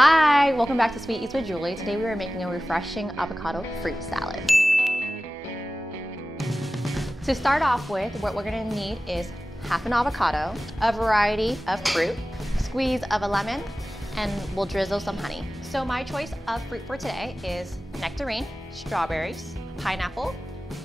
Hi, welcome back to Sweet Eats with Julie. Today we are making a refreshing avocado fruit salad. To start off with, what we're gonna need is half an avocado, a variety of fruit, squeeze of a lemon, and we'll drizzle some honey. So my choice of fruit for today is nectarine, strawberries, pineapple,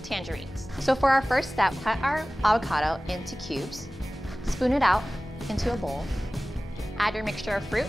tangerines. So for our first step, cut our avocado into cubes, spoon it out into a bowl, add your mixture of fruit,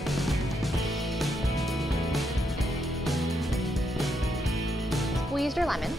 squeeze your lemon,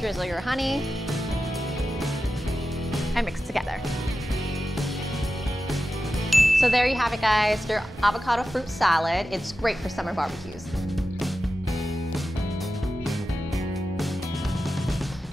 drizzle your honey, and mix together. So there you have it guys, your avocado fruit salad. It's great for summer barbecues.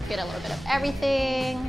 Get a little bit of everything.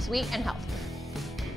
Sweet and healthy.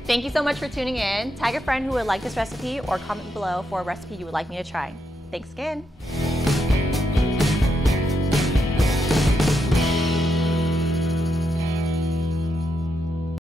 Thank you so much for tuning in. Tag a friend who would like this recipe or comment below for a recipe you would like me to try. Thanks again.